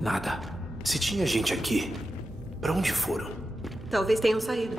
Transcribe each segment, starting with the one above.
Nada. Se tinha gente aqui, pra onde foram? Talvez tenham saído.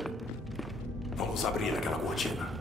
Vamos abrir aquela cortina.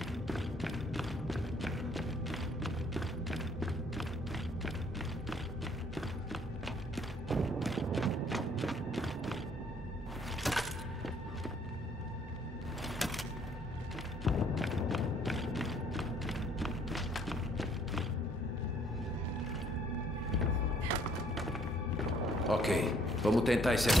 Esse aqui.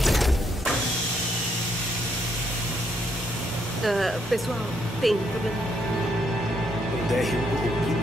Ah, pessoal, tem um problema. Um DR corrompido.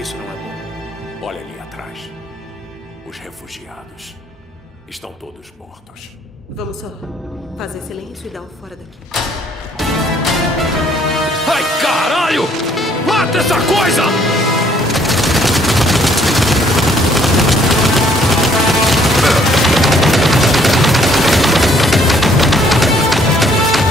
Isso não é bom. Olha ali atrás. Os refugiados estão todos mortos. Vamos só fazer silêncio e dar um fora daqui. Ai, caralho! Mata essa coisa!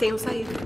Tenham saído.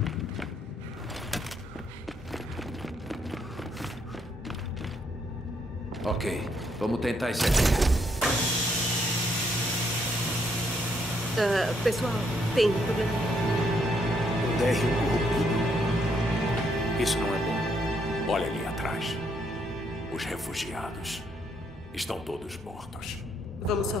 Só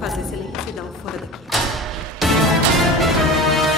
fazer silêncio e dar um fora daqui.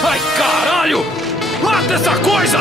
Ai, caralho! Mata essa coisa!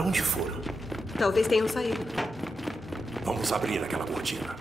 Pra onde foram? Talvez tenham saído. Vamos abrir aquela cortina.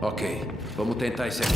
Ok, vamos tentar esse aqui.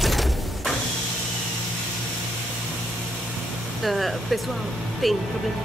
Ah, pessoal, tem um problema.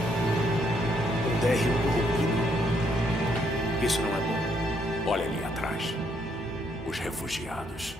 Um corrompido. Isso não é bom. Olha ali Os refugiados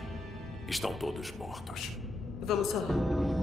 estão todos mortos. Vamos só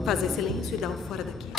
fazer silêncio e dar um fora daqui.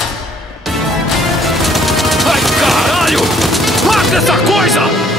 Ai, caralho! Mata essa coisa!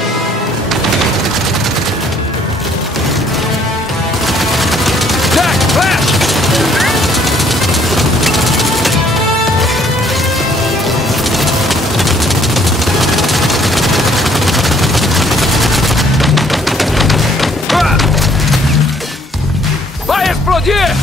Explodir!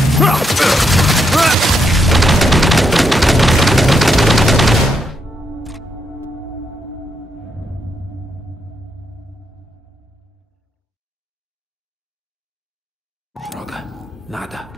Droga, nada.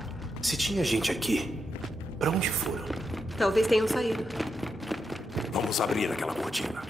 Se tinha gente aqui, Pra onde foram? Talvez tenham saído. Vamos abrir aquela cortina.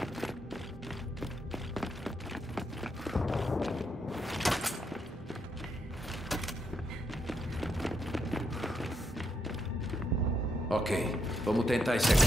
Ok, vamos tentar esse aqui.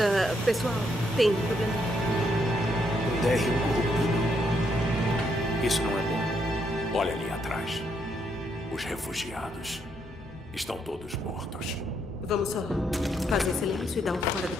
Ah, pessoal, tem um problema. Um DR corrompido. Isso não é bom. Olha ali atrás. Os refugiados estão todos mortos. Vamos só fazer silêncio e dar um fora daqui.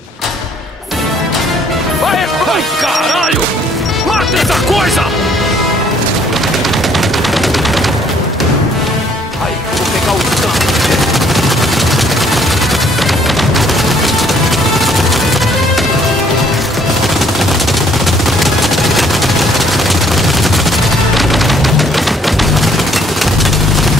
Vai, vai, caralho! Mata essa coisa!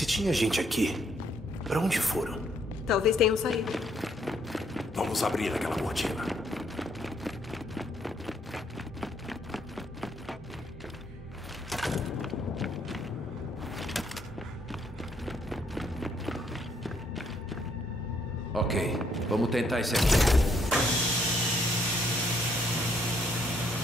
Se tinha gente aqui, pra onde foram? Talvez tenham saído. Vamos abrir aquela cortina. Ok, vamos tentar esse aqui.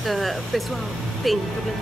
Ah, pessoal, tem um problema.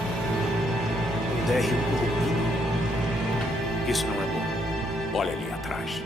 Um DR corrompido. Isso não é. Olha ali atrás.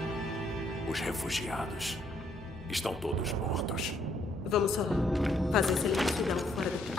Os refugiados estão todos mortos. Vamos só fazer silêncio e dar um fora daqui.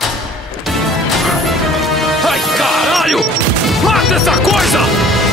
Ai, caralho! Mata essa coisa!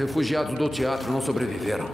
Refugiados do teatro não sobreviveram.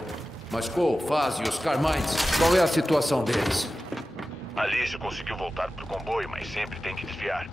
Mas Cole, Faz e os Carmines, qual é a situação deles? A Lizzie conseguiu voltar pro comboio, mas sempre tem que desviar.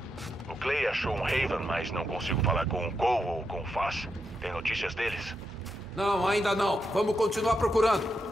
O Clay achou um Raven, mas não consigo falar com o Cole ou com o Faz. Tem notícias deles? Não, ainda não. Vamos continuar procurando.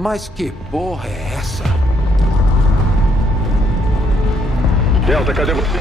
Mas que porra é essa? Delta, cadê você?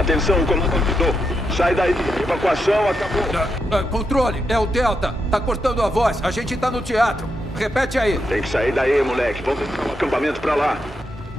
Atenção, comando avisou. Sai daí, evacuação acabou. Ah, ah, controle, é o Delta. Tá cortando a voz. A gente tá no teatro. Repete aí. Tem que sair daí, moleque. Vamos deixar o acampamento pra lá.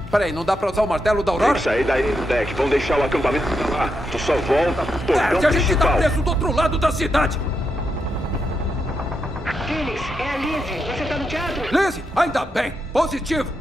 Peraí, não dá pra usar o martelo da Tem Aurora? que sair daí, moleque. Vamos deixar o acampamento pra lá. Tu só volta pro É, portão se a gente tá principal. preso do outro lado da cidade. Phoenix, é a Lizzie. Você tá no teatro? Lizzie, ainda bem. Positivo.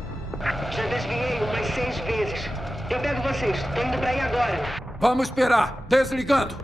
Já desviei umas seis vezes. Eu pego vocês. Tô indo pra aí agora. Vamos esperar. Desligando.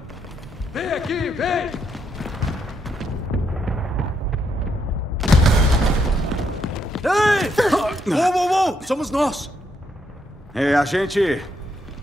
Vem aqui, vem. Ei! Uou, uou, uou! Somos nós! É, a gente.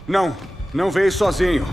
Não, não veio sozinho.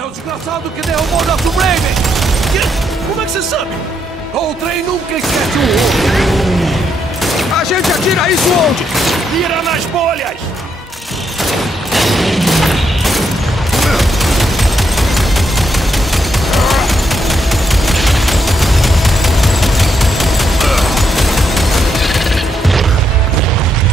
É o desgraçado que derrubou nosso Raven! Como é que você sabe? O trem nunca esquece o outro! A gente atira isso onde? Tira nas bolhas!